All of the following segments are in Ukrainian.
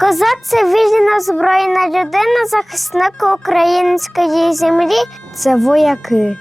Козак це вільна збройна людина, захисник української землі. Це вояки.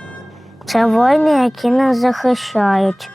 Це воїни, які нас захищають.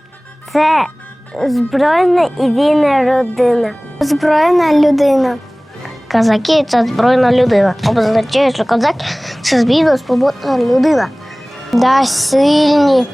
Це збройна і вільна людина. Збройна людина. Козаки це збройна людина. Означає, що козак це звільна свободна людина. Да, сильні.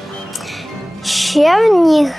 Ще в них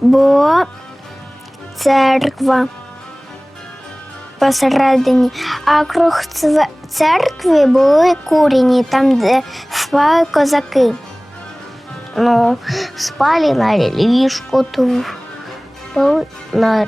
була церква посередині, а круг церкви були курені, там, де спали козаки. Ну, спали на ліжку, на,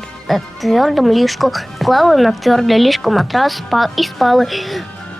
твердому ліжку, клали на тверде ліжко матрас спали, і спали.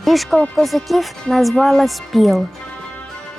Ліжко козаків назвалось піл.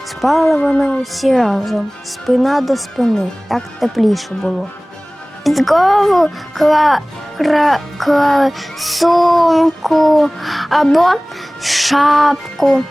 Спали вони усі разом, спина до спини, так тепліше було. Голову кла, кра, клали сумку або шапку,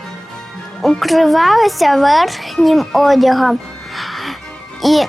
укривалися верхнім одягом і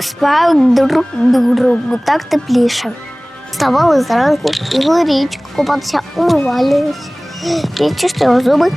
спали друг другу, так тепліше. Вставали зранку, пили річку, купатися, умивалися, і чистили зуби,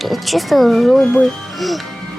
і чистили зуби,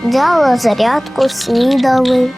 взяли зарядку, снідали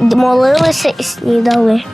молилися і снідали.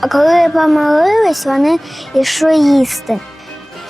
А коли помолились, вони йшли їсти.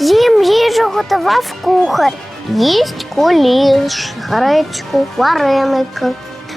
Їм їжу готував кухар. Їсть куліш, гречку, вареники,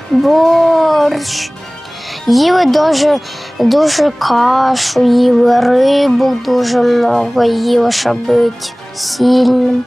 борщ. Їли дуже, дуже кашу, їли рибу дуже много їли, щоб бути сильним.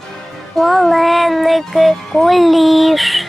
Вареники, куліш,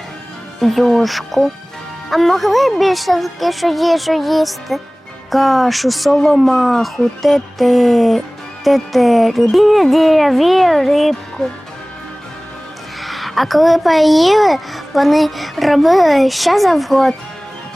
юшку. А могли більше кишу їжу їсти? Кашу, соломаху, тете, тетерю. І дереві рибку. А коли поїли, вони робили що завгодно.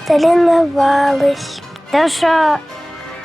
Тренувались. Та що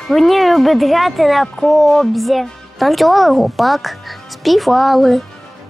вони люблять грати на кобзі. Танцювали гупак, співали.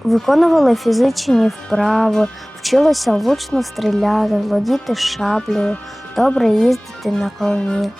Виконували фізичні вправи, вчилися влучно стріляти, володіти шаблею, добре їздити на коні.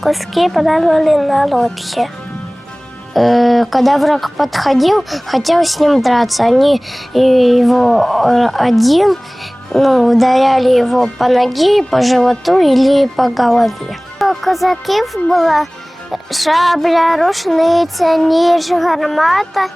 Куски падали на лодке. Когда враг подходил, хотел с ним драться. Они его э, один ну, ударяли его по ноге, по животу или по голове. У козаків була шабля, рушниця, ніж, гармата,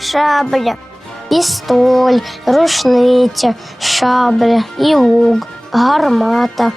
шабля, пістоль, рушниця, шабля, і лук, гармата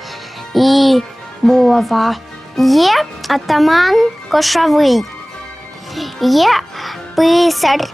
і булава. Є атаман кошовий, є писар,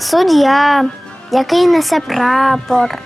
суддя, який несе прапор.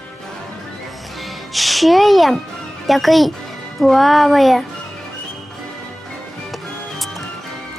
Ще є, який плаває.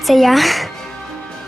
Це я.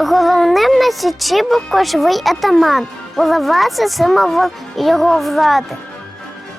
Головним на січі був кошовий атаман. Голова це символ його влади.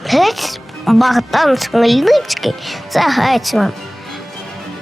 Геть Богдан Хмельницький це гетьман.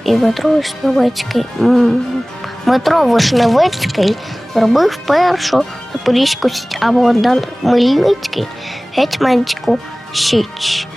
І Дмитро Вишневецький. м, Дмитро Вишневецький зробив першу Запорізьку січ, а Богдан Хмельницький гетьманську січ.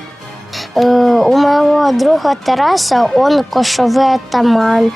Е, у моего друга Тараса он кошовий атаман.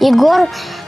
Ігор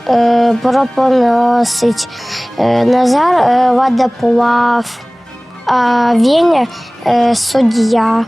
е, пропоносить, е, Назар е, водоплав, а Веня е, суддя.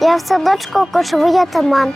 Я в садочку кошовий атаман.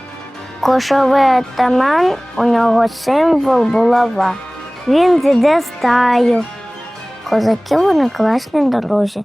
Кошовий атаман у нього символ булава. Він веде стаю. Козаки вони класні дорозі.